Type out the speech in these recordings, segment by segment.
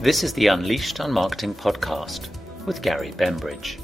This is the Unleashed on Marketing podcast with Gary Bembridge.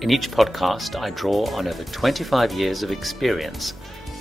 In each podcast, I draw on over 25 years of experience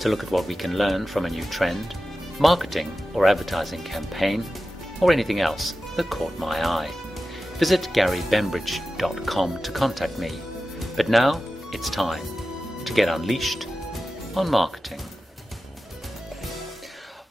to look at what we can learn from a new trend, marketing or advertising campaign, or anything else that caught my eye. Visit garybembridge.com to contact me. But now it's time to get unleashed on marketing.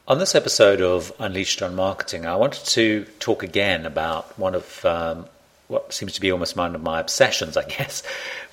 On this episode of Unleashed on Marketing, I wanted to talk again about one of um, what seems to be almost one of my obsessions, I guess,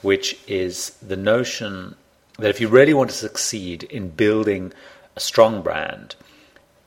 which is the notion that if you really want to succeed in building a strong brand,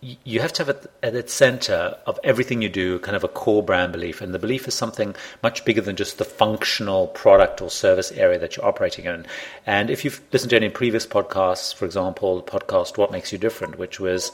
you have to have at, its center of everything you do kind of a core brand belief. And the belief is something much bigger than just the functional product or service area that you're operating in. And if you've listened to any previous podcasts, for example, the podcast What Makes You Different, which was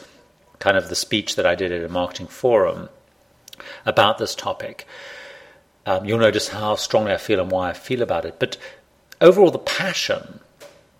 kind of the speech that I did at a marketing forum about this topic, um, you'll notice how strongly I feel and why I feel about it. But overall, the passion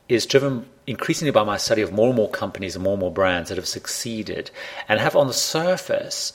is driven increasingly by my study of more and more companies and more and more brands that have succeeded and have on the surface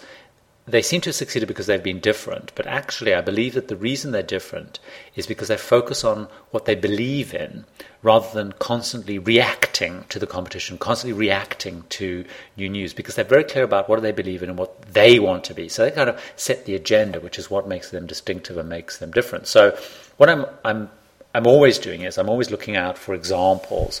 they seem to have succeeded because they've been different, but actually, I believe that the reason they're different is because they focus on what they believe in rather than constantly reacting to the competition, constantly reacting to new news, because they're very clear about what they believe in and what they want to be. So they kind of set the agenda, which is what makes them distinctive and makes them different. So what I'm, I'm, I'm always doing is I'm always looking out for examples.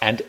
And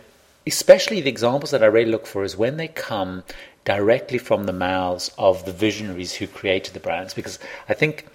especially the examples that I really look for is when they come directly from the mouths of the visionaries who created the brands. Because I think,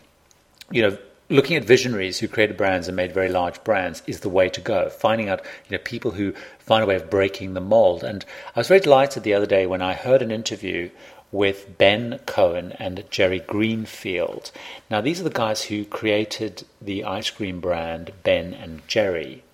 you know, looking at visionaries who created brands and made very large brands is the way to go. Finding out, you know, people who find a way of breaking the mold. And I was very delighted the other day when I heard an interview with Ben Cohen and Jerry Greenfield. Now, these are the guys who created the ice cream brand Ben and Jerry.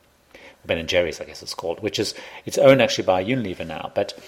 Ben and Jerry's, I guess it's called, which is it's owned actually by Unilever now. But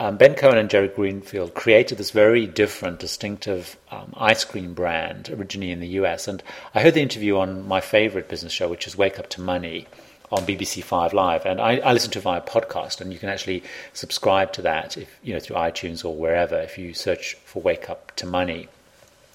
um, Ben Cohen and Jerry Greenfield created this very different, distinctive um, ice cream brand originally in the US. And I heard the interview on my favorite business show, which is Wake Up to Money on BBC Five Live, and I, I listen to it via podcast, and you can actually subscribe to that if you know through iTunes or wherever if you search for Wake Up to Money.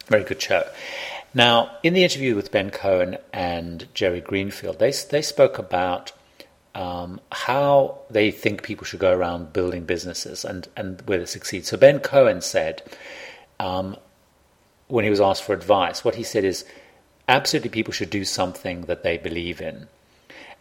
Very good show. Now, in the interview with Ben Cohen and Jerry Greenfield, they they spoke about um, how they think people should go around building businesses and, and where they succeed. So Ben Cohen said, um, when he was asked for advice, what he said is, absolutely people should do something that they believe in.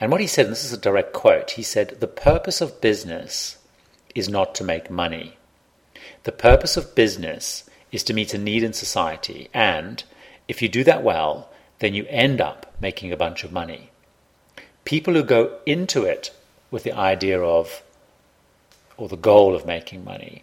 And what he said, and this is a direct quote, he said, the purpose of business is not to make money. The purpose of business is to meet a need in society, and if you do that well, then you end up making a bunch of money people who go into it with the idea of or the goal of making money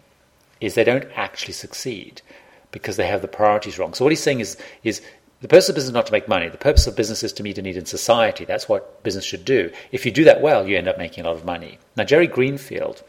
is they don't actually succeed because they have the priorities wrong. So what he's saying is is the purpose of business is not to make money. The purpose of business is to meet a need in society. That's what business should do. If you do that well, you end up making a lot of money. Now Jerry Greenfield,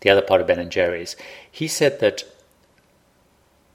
the other part of Ben and Jerry's, he said that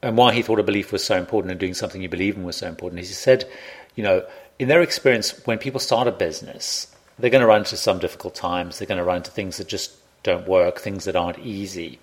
and why he thought a belief was so important and doing something you believe in was so important he said, you know, in their experience, when people start a business, they're going to run into some difficult times. They're going to run into things that just don't work, things that aren't easy.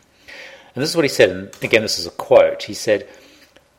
And this is what he said, and again, this is a quote. He said,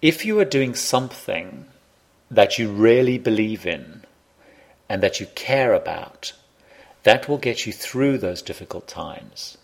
If you are doing something that you really believe in and that you care about, that will get you through those difficult times.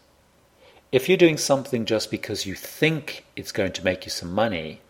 If you're doing something just because you think it's going to make you some money,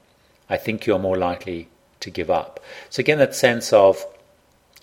I think you're more likely to give up. So again, that sense of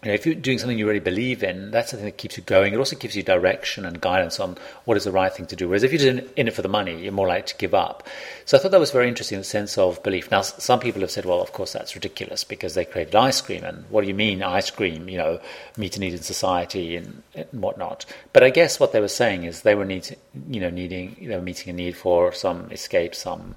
you know, if you're doing something you really believe in, that's the thing that keeps you going. It also gives you direction and guidance on what is the right thing to do. Whereas if you're in it for the money, you're more likely to give up. So I thought that was very interesting, the sense of belief. Now, some people have said, well, of course, that's ridiculous because they created ice cream. And what do you mean, ice cream? You know, meet a need in society and, and whatnot. But I guess what they were saying is they were need, you know, needing, they were meeting a need for some escape, some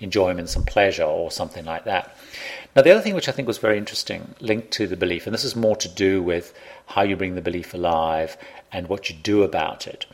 enjoyment, some pleasure, or something like that. Now, the other thing which I think was very interesting, linked to the belief, and this is more to do with how you bring the belief alive and what you do about it.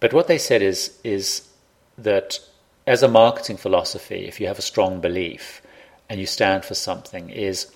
But what they said is, is that as a marketing philosophy, if you have a strong belief and you stand for something, is,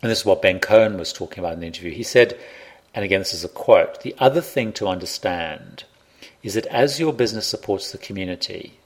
and this is what Ben Cohen was talking about in the interview, he said, and again, this is a quote the other thing to understand is that as your business supports the community,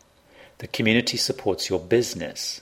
the community supports your business.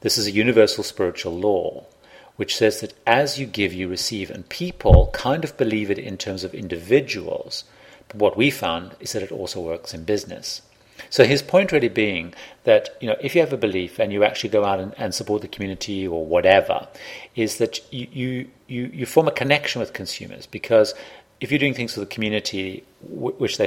this is a universal spiritual law which says that as you give, you receive, and people kind of believe it in terms of individuals. But what we found is that it also works in business. So his point really being that you know if you have a belief and you actually go out and, and support the community or whatever, is that you, you you form a connection with consumers because if you're doing things for the community w- which they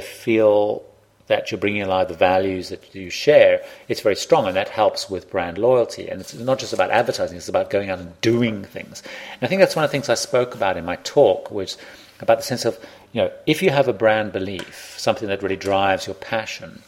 feel that you're bringing alive the values that you share, it's very strong, and that helps with brand loyalty. And it's not just about advertising; it's about going out and doing things. And I think that's one of the things I spoke about in my talk, was about the sense of you know if you have a brand belief, something that really drives your passion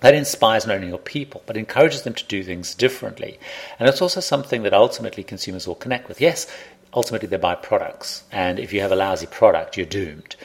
that inspires not only your people, but encourages them to do things differently. And it's also something that ultimately consumers will connect with. Yes, ultimately they buy products, and if you have a lousy product, you're doomed.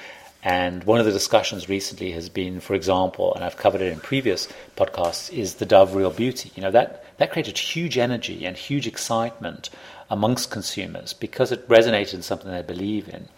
And one of the discussions recently has been, for example, and I've covered it in previous podcasts, is the Dove Real Beauty. You know, that, that created huge energy and huge excitement amongst consumers because it resonated in something they believe in.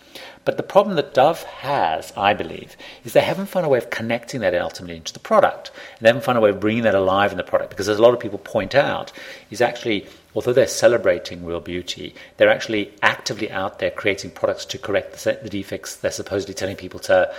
But the problem that Dove has, I believe, is they haven't found a way of connecting that ultimately into the product. And they haven't found a way of bringing that alive in the product because, as a lot of people point out, is actually, although they're celebrating real beauty, they're actually actively out there creating products to correct the, the defects they're supposedly telling people to.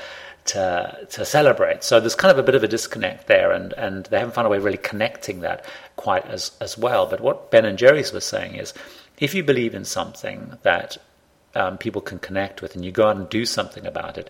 To, to celebrate. So there's kind of a bit of a disconnect there, and, and they haven't found a way of really connecting that quite as, as well. But what Ben and Jerry's was saying is if you believe in something that um, people can connect with and you go out and do something about it,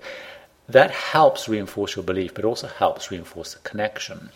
that helps reinforce your belief, but also helps reinforce the connection.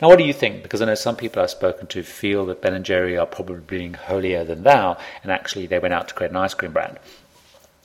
Now, what do you think? Because I know some people I've spoken to feel that Ben and Jerry are probably being holier than thou, and actually they went out to create an ice cream brand.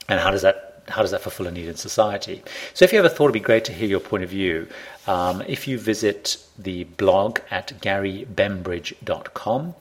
And how does that how does that fulfill a need in society? So, if you ever thought it'd be great to hear your point of view, um, if you visit the blog at garybembridge.com,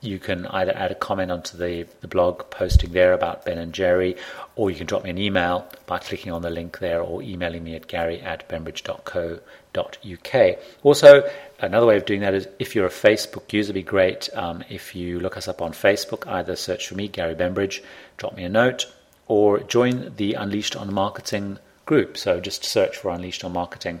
you can either add a comment onto the, the blog posting there about Ben and Jerry, or you can drop me an email by clicking on the link there or emailing me at gary at bembridge.co.uk. Also, another way of doing that is if you're a Facebook user, be great um, if you look us up on Facebook, either search for me, Gary Bembridge, drop me a note, or join the Unleashed on Marketing group. So just search for Unleashed on Marketing,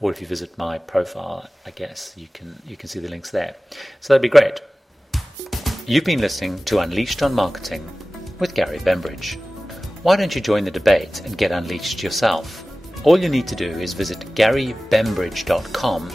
or if you visit my profile, I guess you can you can see the links there. So that'd be great. You've been listening to Unleashed on Marketing with Gary Bembridge. Why don't you join the debate and get unleashed yourself? All you need to do is visit garybembridge.com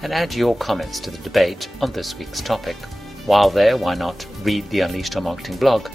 and add your comments to the debate on this week's topic. While there, why not read the Unleashed on Marketing blog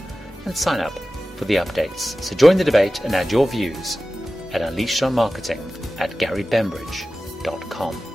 and sign up for the updates? So join the debate and add your views at Unleashed on Marketing at garybembridge.com.